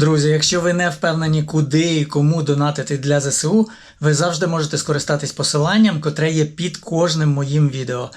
Друзі, якщо ви не впевнені, куди і кому донатити для ЗСУ, ви завжди можете скористатись посиланням, котре є під кожним моїм відео.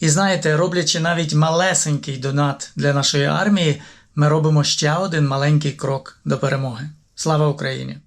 І знаєте, роблячи навіть малесенький донат для нашої армії, ми робимо ще один маленький крок до перемоги. Слава Україні!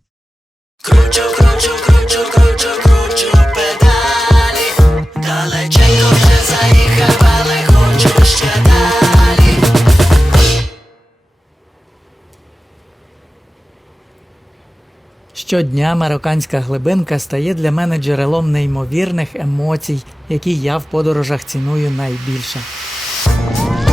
Щодня марокканська глибинка стає для мене джерелом неймовірних емоцій, які я в подорожах ціную найбільше.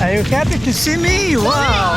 Are you happy to see me? Wow!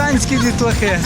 Марокканські дітлахи.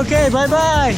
Окей, бай-бай!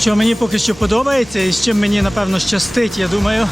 Що мені поки що подобається і з чим мені напевно щастить, я думаю,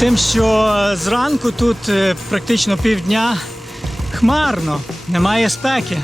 тим, що зранку тут е, практично півдня хмарно, немає спеки.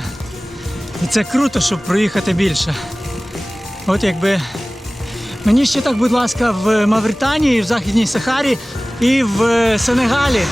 І це круто, щоб проїхати більше. От якби мені ще так, будь ласка, в Мавританії, в Західній Сахарі і в е, Сенегалі.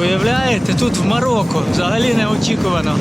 Уявляєте, тут в Марокко, взагалі неочікувано.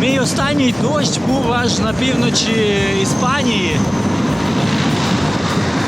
Мій останній дощ був аж на півночі Іспанії.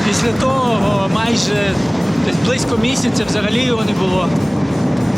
Після того майже десь близько місяця взагалі його не було.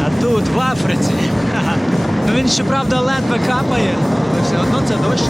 А тут, в Африці. Ну він щоправда ледве капає, але все одно це дощ.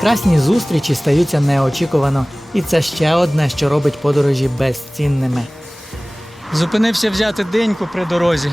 Прекрасні зустрічі стаються неочікувано, і це ще одне, що робить подорожі безцінними. Зупинився взяти деньку при дорозі.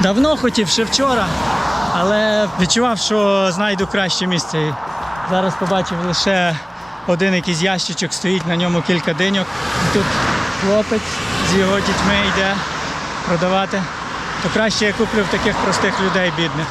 Давно хотів ще вчора, але відчував, що знайду краще місце. Зараз побачив лише один якийсь ящичок, стоїть на ньому кілька деньок. І тут хлопець з його дітьми йде продавати. То краще я куплю в таких простих людей бідних.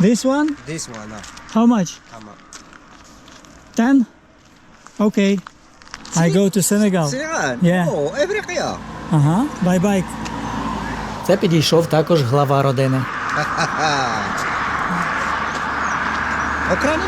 This one? This one, uh, How much? Hammer. Ten? Okay. I go to Senegal. Senegal? Yeah. Oh, Africa. Ага, bye bye. Це підійшов також глава родини. Україна?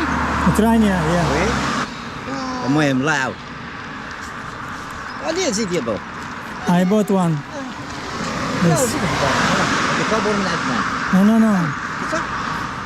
Україна, я. По-моєму, лав. А де зі дібо? I bought one. Yes. No, no, no.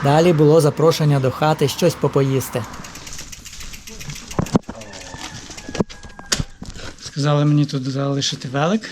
Далі було запрошення до хати щось попоїсти. Сказали мені тут залишити велик.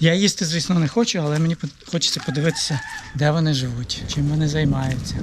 Я їсти, звісно, не хочу, але мені хочеться подивитися, де вони живуть, чим вони займаються.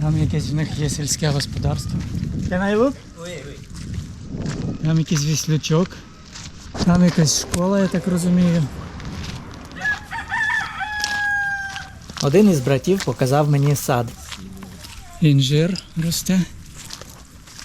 Там якесь в них є сільське господарство. Can I look? Там якийсь віслючок. Там якась школа, я так розумію. Один із братів показав мені сад. Інжир росте,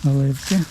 оливки.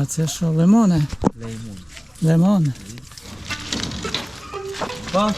А це що, лимони? Лимон. Лимон. Ба.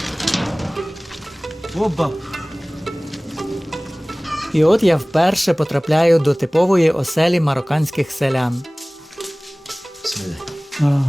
Оба. І от я вперше потрапляю до типової оселі марокканських селян. А.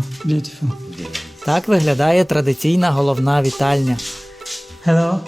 Так виглядає традиційна головна вітальня. Hello.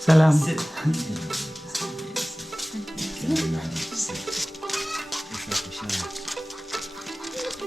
Салам.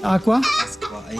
Аква? أي.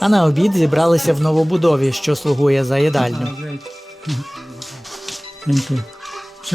А на обід зібралися в новобудові, що слугує за їдальню.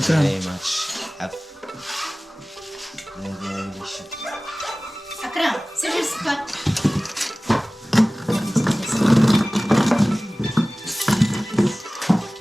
Thank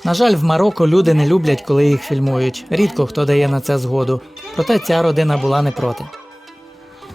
На жаль, в Марокко люди не люблять, коли їх фільмують. Рідко хто дає на це згоду. Проте ця родина була не проти.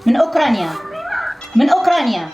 Мен окранія! Мен Україна.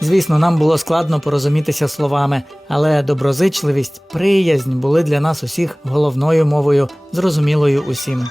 Звісно, нам було складно порозумітися словами, але доброзичливість, приязнь були для нас усіх головною мовою, зрозумілою усім.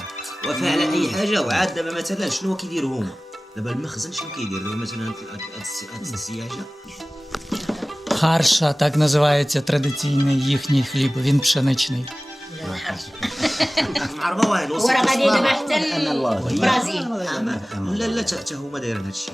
Харша так називається традиційний їхній хліб. Він пшеничний. معربه واحد الوسط ورا غادي الصناعة. دابا حتى البرازيل لا لا تا تا هما دايرين هادشي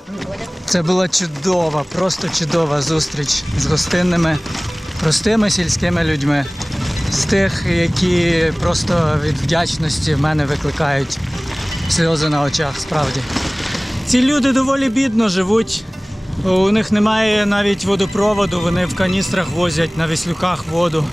Це була чудова, просто чудова зустріч з гостинними, простими сільськими людьми, з тих, які просто від вдячності в мене викликають сльози на очах, справді. Ці люди доволі бідно живуть. У них немає навіть водопроводу, вони в каністрах возять на віслюках воду.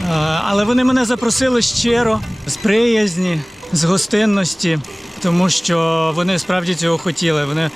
Е, Але вони мене запросили щиро, з приязні, з гостинності, тому що вони справді цього хотіли. Вони,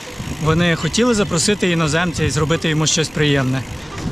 вони хотіли запросити іноземця і зробити йому щось приємне.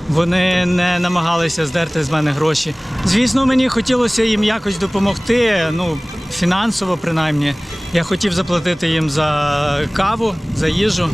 Вони не намагалися здерти з мене гроші. Звісно, мені хотілося їм якось допомогти, ну, фінансово принаймні. Я хотів заплатити їм за каву, за їжу.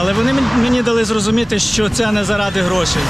Але вони мені дали зрозуміти, що це не заради грошей.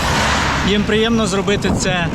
Їм приємно зробити це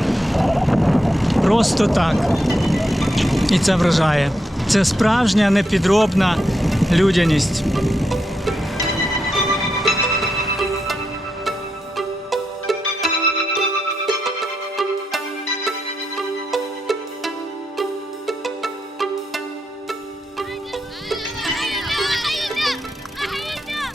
просто так. І це вражає. Це справжня непідробна людяність.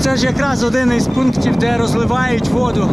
Оце ж якраз один із пунктів, де розливають воду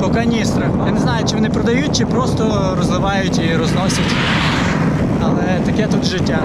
по каністрах. Я не знаю, чи вони продають, чи просто розливають і розносять. Але таке тут життя.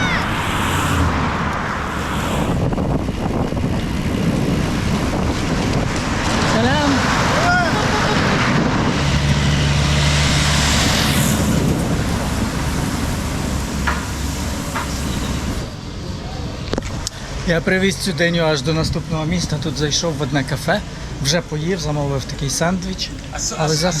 Я привіз цю деню аж до наступного міста. Тут зайшов в одне кафе, вже поїв, замовив такий сендвіч. Але зараз...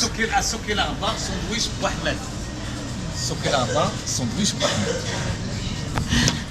сандвіч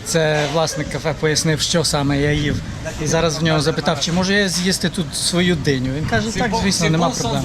Це власник кафе пояснив, що саме я їв. І зараз в нього запитав, чи можу я з'їсти тут свою диню. Він каже, так, звісно, нема проблем.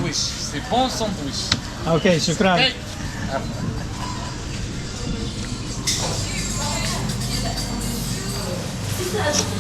Окей, шукран. Окей.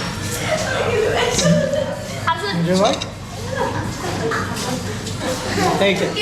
Take it.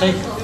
Take it.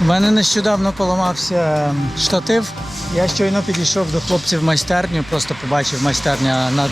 У мене нещодавно поламався штатив. Я щойно підійшов до хлопців в майстерню, просто побачив майстерня над,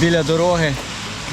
біля дороги.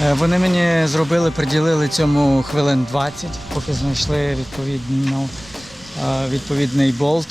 Е, Вони мені зробили, приділили цьому хвилин 20, поки знайшли відповідно, е, відповідний болт.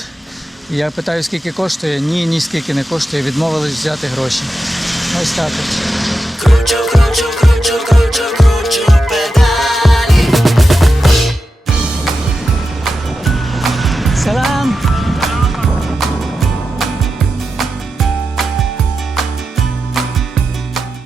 Я питаю, скільки коштує. Ні, ні скільки не коштує. Відмовились взяти гроші. Ось так.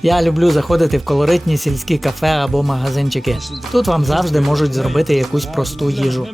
Я люблю заходити в колоритні сільські кафе або магазинчики. Тут вам завжди можуть зробити якусь просту їжу.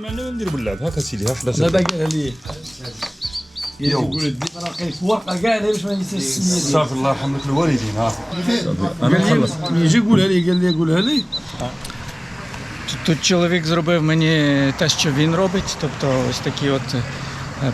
Тут чоловік зробив мені те, що він робить, тобто ось такі от е,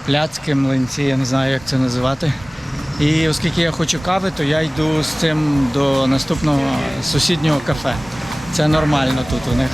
пляцки, млинці, я не знаю, як це називати. І оскільки я хочу кави, то я йду з цим до наступного сусіднього кафе. Це нормально тут у них.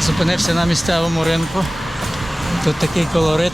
Зупинився на місцевому ринку. Тут такий колорит.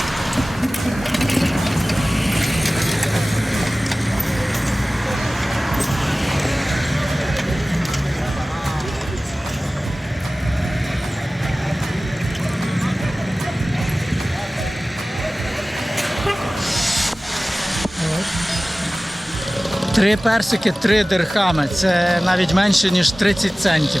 Три персики, три дирхами. Це навіть менше, ніж 30 центів.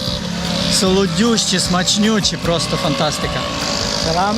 Солодющі, смачнючі, просто фантастика. Салам.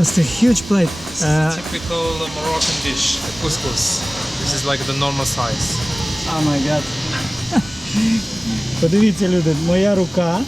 Just a huge plate. Uh, typical Moroccan dish, couscous. This is like the normal size. Oh my god. Подивіться, люди, моя рука.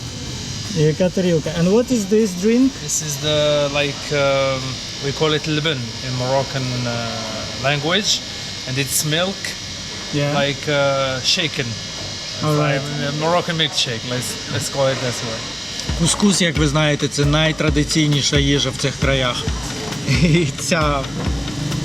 і Яка тарілка. And what is this drink? This is the like um, we call it liban in Moroccan uh, language, and it's milk Yeah. like uh, shaken. All right. Like, uh, Moroccan milkshake. Let's let's call it this way. Кускус, як ви знаєте, це найтрадиційніша їжа в цих краях. І ця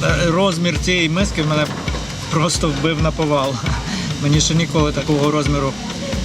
е, розмір цієї миски мене просто вбив на повал. Мені ще ніколи такого розміру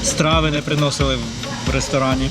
страви не приносили в ресторані.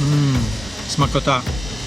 М, смакота.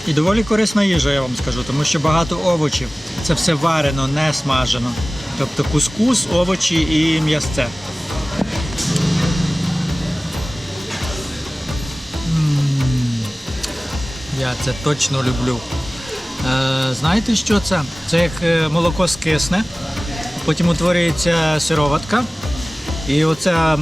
І доволі корисна їжа, я вам скажу, тому що багато овочів. Це все варено, не смажено. Тобто кускус, овочі і м'ясце. це точно люблю. Е, знаєте, що це? Це як е, молоко скисне, потім утворюється сироватка. І оце,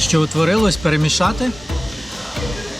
що утворилось, перемішати.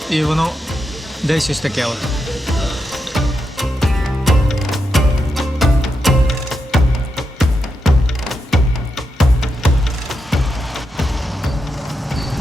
І воно десь ось таке. от.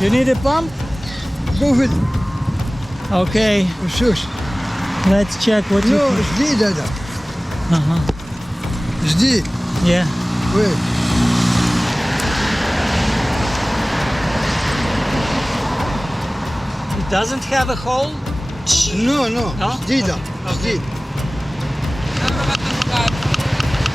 You need a pump? Move it. Okay. Shush. Let's check what you. No, жди, дядя. Ага. Жди. Yeah. Wait. It doesn't have a hole? No, no. no? Жди, да. Okay. Жди.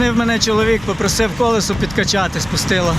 Зупинив мене чоловік, попросив колесо підкачати, спустило.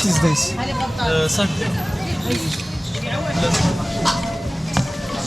What is this?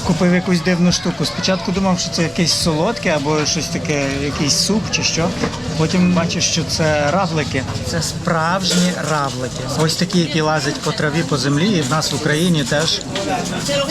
Купив якусь дивну штуку. Спочатку думав, що це якесь солодке або щось таке, якийсь суп чи що. Потім бачив, що це равлики. Це справжні равлики. Ось такі, які лазять по траві, по землі, і в нас в Україні теж.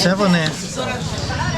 Це вони.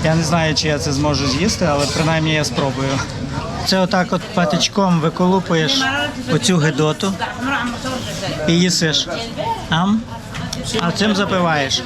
Я не знаю, чи я це зможу з'їсти, але принаймні я спробую. Це отак от патичком виколупуєш оцю гидоту і їсиш. Ам? А цим запиваєш.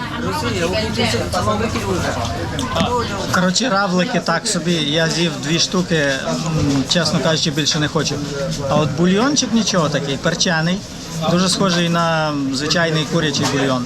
Коротше, равлики так собі. Я з'їв дві штуки, чесно кажучи, більше не хочу. А от бульйончик нічого такий, перчений. Дуже схожий на звичайний курячий бульйон.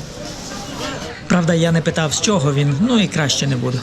Правда, я не питав, з чого він, ну і краще не буду.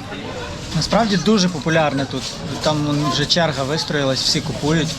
Насправді дуже популярне тут. Там вже черга вистроїлась, всі купують.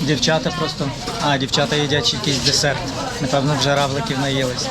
Дівчата просто. А, дівчата їдять якийсь десерт. Напевно, вже равликів наїлись.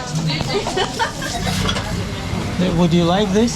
Would you like this?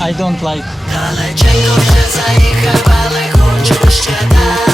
I don't like. Daleciego, że заїхав, але хочу ще dali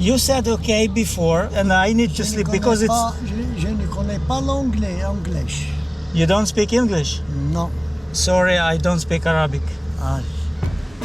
You said okay before, and I need to sleep because it's. Je, je ne connais pas l'anglais, anglais. You don't speak English? No. Sorry, I don't speak Arabic. Ah,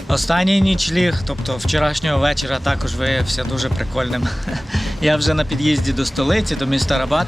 Останній нічліг, тобто вчорашнього вечора, також виявився дуже прикольним. Я вже на під'їзді до столиці, до міста Рабат,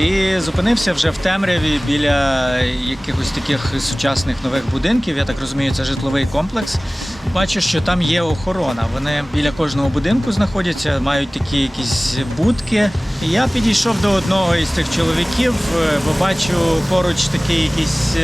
і зупинився вже в темряві біля якихось таких сучасних нових будинків. Я так розумію, це житловий комплекс. Бачу, що там є охорона. Вони біля кожного будинку знаходяться, мають такі якісь будки. Я підійшов до одного із цих чоловіків, е, бо бачу поруч такий якийсь.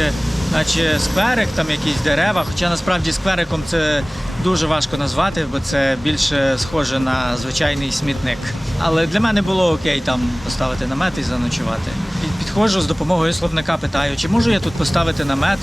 Наче скверик, там якісь дерева. Хоча насправді сквериком це дуже важко назвати, бо це більше схоже на звичайний смітник. Але для мене було окей там поставити намет і заночувати. Підходжу з допомогою словника, питаю, чи можу я тут поставити намет.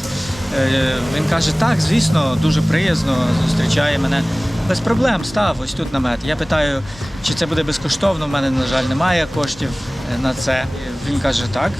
Е, Він каже, так, звісно, дуже приязно зустрічає мене. Без проблем став ось тут намет. Я питаю, чи це буде безкоштовно. У мене, на жаль, немає коштів е, на це. Він каже, так,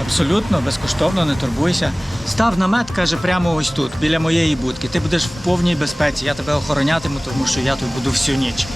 Абсолютно безкоштовно, не турбуйся. Став намет, каже, прямо ось тут, біля моєї будки. Ти будеш в повній безпеці, я тебе охоронятиму, тому що я тут буду всю ніч.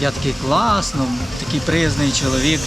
Я такий класно, такий приязний чоловік.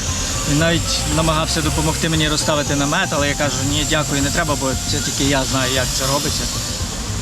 Він навіть намагався допомогти мені розставити намет, але я кажу, ні, дякую, не треба, бо це тільки я знаю, як це робиться.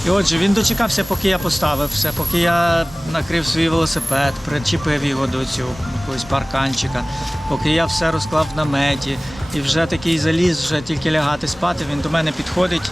І отже, він дочекався, поки я поставив все, поки я накрив свій велосипед, причепив його до цього якогось парканчика, поки я все розклав в наметі і вже такий заліз, вже тільки лягати спати. Він до мене підходить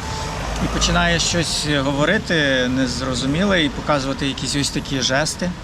і починає щось говорити незрозуміле і показувати якісь ось такі жести.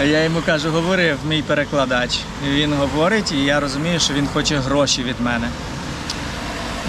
А я йому кажу, говорив мій перекладач. І він говорить, і я розумію, що він хоче гроші від мене.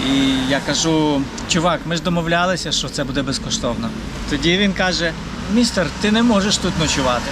І я кажу, чувак, ми ж домовлялися, що це буде безкоштовно. Тоді він каже: містер, ти не можеш тут ночувати.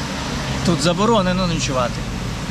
Тут заборонено ночувати.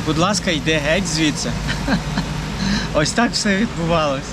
Будь ласка, йди геть звідси. Ось так все відбувалось.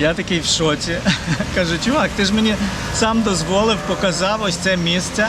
Я такий в шоці. Кажу, чувак, ти ж мені сам дозволив, показав ось це місце.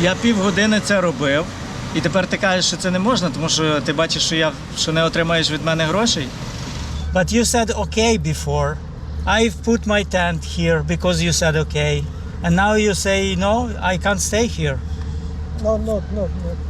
Я півгодини це робив. І тепер ти кажеш, що це не можна, тому що ти бачиш, що я що не отримаєш від мене грошей. But you said okay before. I've put my tent here because you said okay. And now you say no, I can't stay here. No, no, no, no.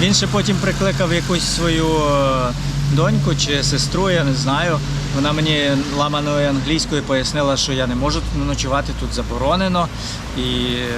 Він ще потім прикликав якусь свою е, доньку чи сестру, я не знаю. Вона мені ламаною англійською пояснила, що я не можу ночувати, тут заборонено. І е,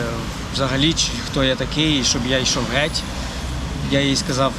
взагалі, хто я такий, щоб я йшов геть. Я їй сказав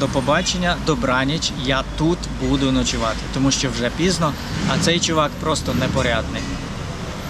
до побачення, добраніч, я тут буду ночувати, тому що вже пізно, а цей чувак просто непорядний.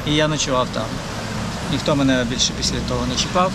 І я ночував там. Ніхто мене більше після того не чіпав.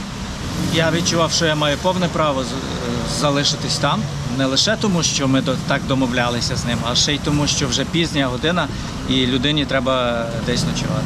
Я відчував, що я маю повне право залишитись там. Не лише тому, що ми так домовлялися з ним, а ще й тому, що вже пізня година і людині треба десь ночувати.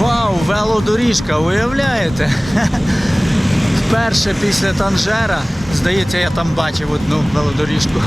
Вау, велодоріжка, уявляєте? Вперше після Танжера, здається, я там бачив одну велодоріжку.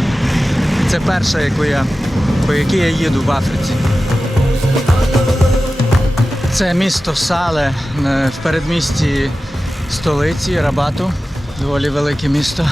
Це перша, яку я, по якій я їду в Африці. Це місто Сале е, в передмісті столиці Рабату. Доволі велике місто.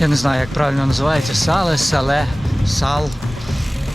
Я не знаю, як правильно називається. Сале, Сале, Сал.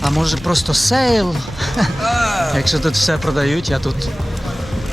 А може просто Сейл. Якщо тут все продають, я тут,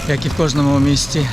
як і в кожному місті,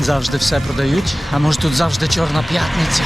завжди все продають. А може тут завжди Чорна п'ятниця.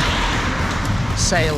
Сейл.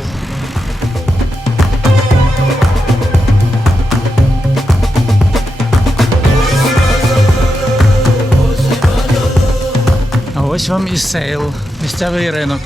Ось вам і сейл, місцевий ринок,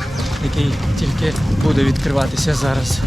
який тільки буде відкриватися зараз.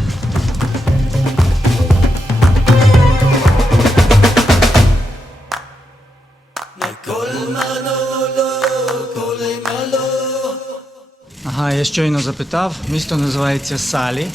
Ага, я щойно запитав. Місто називається Салі.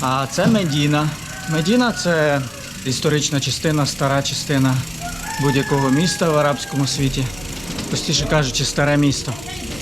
А це Медіна. Медіна це історична частина, стара частина будь-якого міста в арабському світі. Простіше кажучи, старе місто.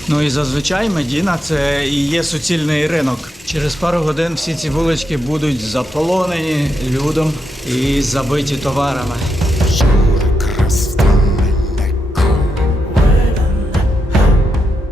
Ну і зазвичай Медіна це і є суцільний ринок. Через пару годин всі ці вулички будуть заполонені людом і забиті товарами.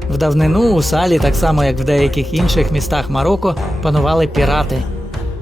В давнину у Салі, так само як в деяких інших містах Марокко, панували пірати.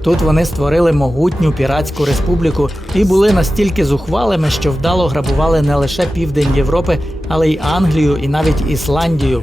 Тут вони створили могутню піратську республіку і були настільки зухвалими, що вдало грабували не лише південь Європи, але й Англію і навіть Ісландію.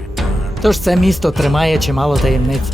Тож це місто тримає чимало таємниць.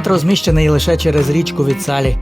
Рабат розміщений лише через річку від Салі.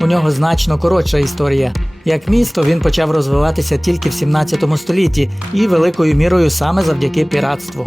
У нього значно коротша історія. Як місто він почав розвиватися тільки в 17 столітті і великою мірою саме завдяки піратству.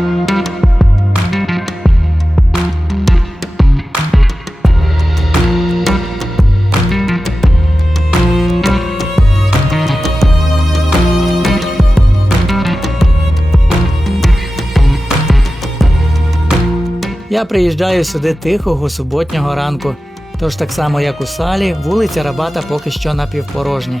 Я приїжджаю сюди тихого суботнього ранку. Тож так само, як у салі, вулиця Рабата поки що напівпорожня.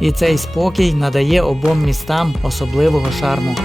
І цей спокій надає обом містам особливого шарму.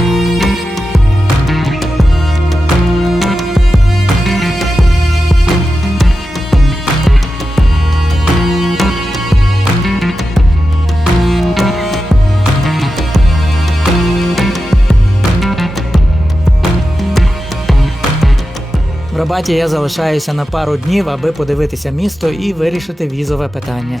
В я залишаюся на пару днів, аби подивитися місто і вирішити візове питання.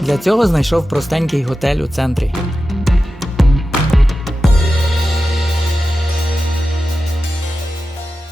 Для цього знайшов простенький готель у центрі.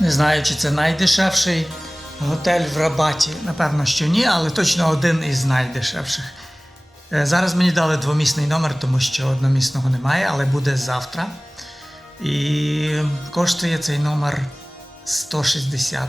Не знаю, чи це найдешевший готель в Рабаті. Напевно, що ні, але точно один із найдешевших. Е, Зараз мені дали двомісний номер, тому що одномісного немає, але буде завтра. І коштує цей номер 160,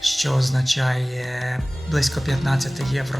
що означає близько 15 євро.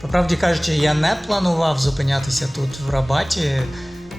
По правді кажучи, я не планував зупинятися тут в Рабаті,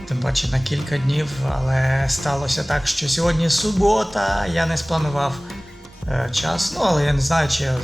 тим паче на кілька днів, але сталося так, що сьогодні субота, я не спланував е, час. Ну, але я не знаю, чи я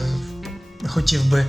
хотів би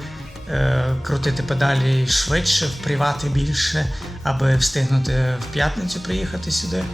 е, крутити педалі швидше, впрівати більше, аби встигнути в п'ятницю приїхати сюди.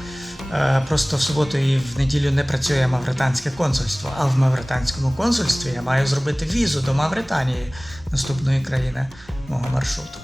Е, Просто в суботу і в неділю не працює мавританське консульство, а в мавританському консульстві я маю зробити візу до Мавританії, наступної країни мого маршруту.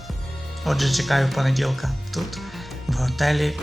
Отже, чекаю понеділка тут, в готелі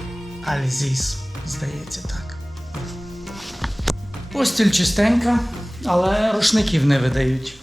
Альзіс, здається так. Постіль чистенька, але рушників не видають.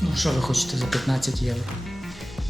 Ну, що ви хочете за 15 євро?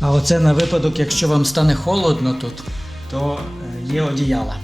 А оце на випадок, якщо вам стане холодно тут, то е, є одіяла.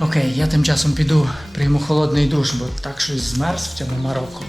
Окей, я тим часом піду прийму холодний душ, бо так щось змерз в цьому Марокко.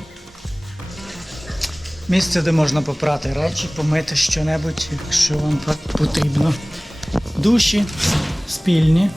Місце, де можна попрати речі, помити щонебудь, якщо вам потрібно. Душі спільні,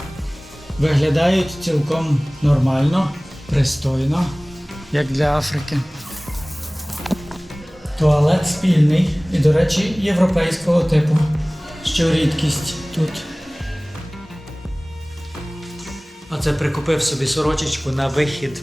виглядають цілком нормально, пристойно, як для Африки. Туалет спільний і, до речі, європейського типу, що рідкість тут. Це прикупив собі сорочечку на вихід.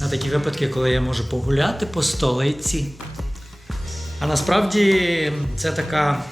На такі випадки, коли я можу погуляти по столиці. А насправді це така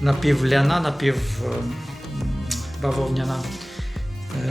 напівляна, напівбавовняна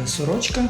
е, сорочка.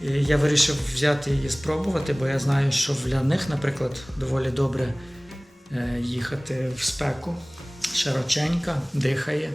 Я вирішив взяти її спробувати, бо я знаю, що в ляних, наприклад, доволі добре е, їхати в спеку. Широченька, дихає.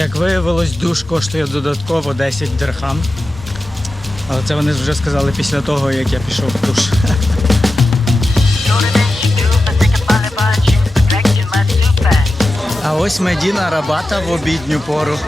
Як виявилось, душ коштує додатково 10 дирхам. Але це вони вже сказали після того, як я пішов в душ. А ось Медіна Рабата в обідню пору.